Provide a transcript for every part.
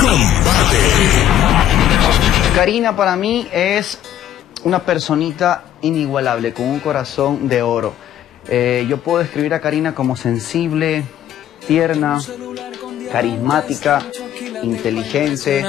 Combate. Karina para mí es una personita inigualable, con un corazón de oro. Eh, yo puedo describir a Karina como sensible, tierna, carismática, inteligente.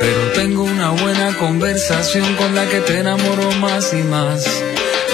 Pero tengo una buena conversación con la que te enamoro más y más.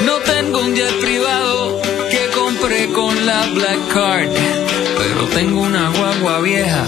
No tengo un jet privado que compré con la Black Card, pero tengo una guagua vieja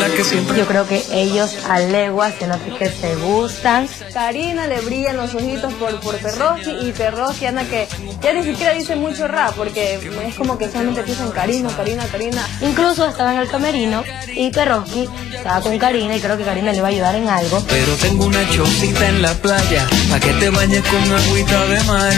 la que siempre... Yo creo que ellos a leguas se nota que se gustan. Karina le brillan los ojitos por, por Perroski y Perroski anda que ya ni siquiera dice mucho rap porque es como que solamente dicen Karina, Karina, Karina. Incluso estaba en el camerino y Perroski estaba con Karina y creo que Karina le iba a ayudar en algo. Pero tengo una chocita en la playa, pa' que te bañes con agüita de mar.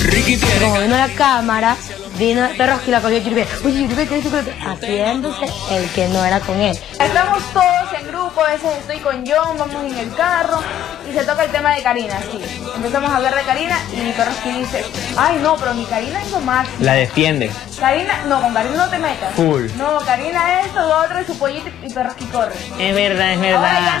Ricky tiene Como vino la cámara, vino Perroski la cogió Yuribe. Oye, Yuribe, ¿qué? Haciéndose el que no era con él. Estamos todos en grupo, a veces estoy con John, vamos en el carro y se toca el tema de Karina, sí. Empezamos a hablar de Karina y Perroski dice, ay no, pero mi Karina es lo máximo. La defiende. Karina, no, con Karina no te metas. Full. No, Karina es esto, lo otro, y su pollito y Perroski corre. Es verdad, es Ahora ya verdad.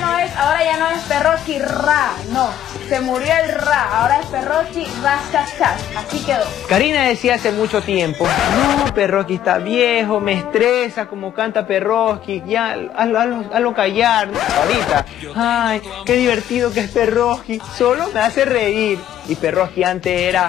no es, ahora ya no es Perroski Ra, no. Se murió el Ra, ahora es Perroski Rascachas. Así quedó. Karina decía hace mucho tiempo, no, Perroski está viejo, me estresa como canta Perroski, ya, hazlo, hazlo, hazlo callar. Ahorita, ay, qué divertido que es Perroski, solo me hace reír. Y Perroski antes era,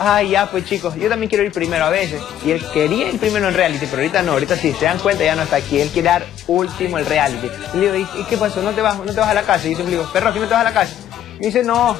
ay, ya, pues chicos, yo también quiero ir primero a veces. Y él quería ir primero en reality, pero ahorita no, ahorita sí, se dan cuenta, ya no está aquí, él quiere dar último el reality. Y le digo, ¿y, qué pasó? ¿No te vas, no te vas a la casa? Y yo le digo, Perroski, ¿no te vas a la casa? Y dice, no,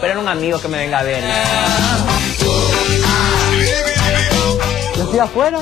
pero era un amigo que me venga a ver. Yo estoy afuera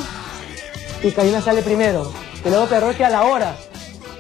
y Karina sale primero. Y luego Perroque a la hora.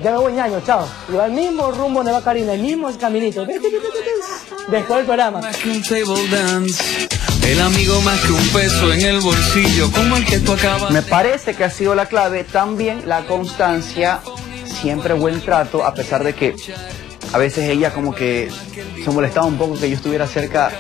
Ya me voy ñaño, chao. Y va al mismo rumbo donde va Karina, el mismo caminito. Después del programa. El amigo más que un peso en el bolsillo, como el que tú acabas. Me parece que ha sido la clave también la constancia, siempre buen trato, a pesar de que a veces ella como que se molestaba un poco que yo estuviera cerca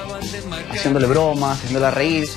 haciéndole bromas, haciéndola reír.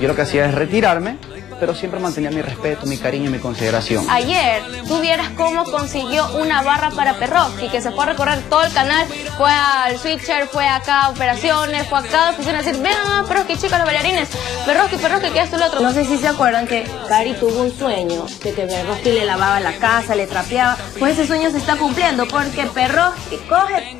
Yo lo que hacía es retirarme, pero siempre mantenía mi respeto, mi cariño y mi consideración. Ayer, tú vieras cómo consiguió una barra para Perroski, que se fue a recorrer todo el canal, fue al switcher, fue acá a operaciones, fue a cada oficina a decir, vean, Perroski, chicos, los bailarines, Perroski, Perroski, que esto y lo otro. No sé si se acuerdan que Cari tuvo un sueño de que Perroski le lavaba la casa, le trapeaba. Pues ese sueño se está cumpliendo porque Perroski coge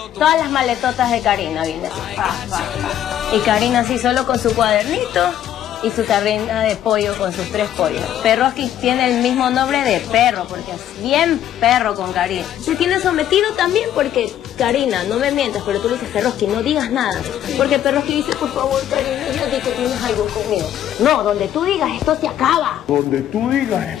todas las maletotas de Karina, viene así, pa, pa, pa. Y Karina así solo con su cuadernito y su tarrina de pollo con sus tres pollos. Perroski tiene el mismo nombre de perro porque es bien perro con Karina. Se tiene sometido también porque Karina, no me mientas, pero tú le dices Perroski, no digas nada. Porque Perroski dice, por favor, Karina, ya di que tienes algo conmigo. No, donde tú digas esto se acaba. Donde tú digas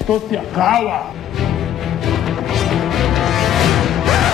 esto se acaba.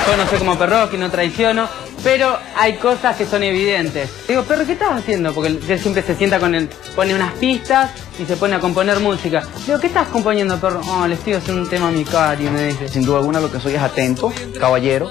Yo no soy como Perroski, no traiciono, pero hay cosas que son evidentes. Digo, Perro, ¿qué estás haciendo? Porque él siempre se sienta con él, pone unas pistas y se pone a componer música. Digo, ¿qué estás componiendo, Perro? Oh, le estoy haciendo un tema a mi cari, me dice. Sin duda alguna lo que soy es atento, caballero,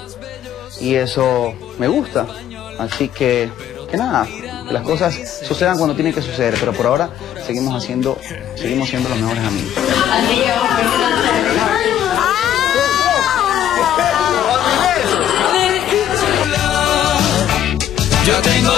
y eso me gusta. Así que, que nada, que las cosas sucedan cuando tienen que suceder, pero por ahora seguimos haciendo, seguimos siendo los mejores amigos. Tengo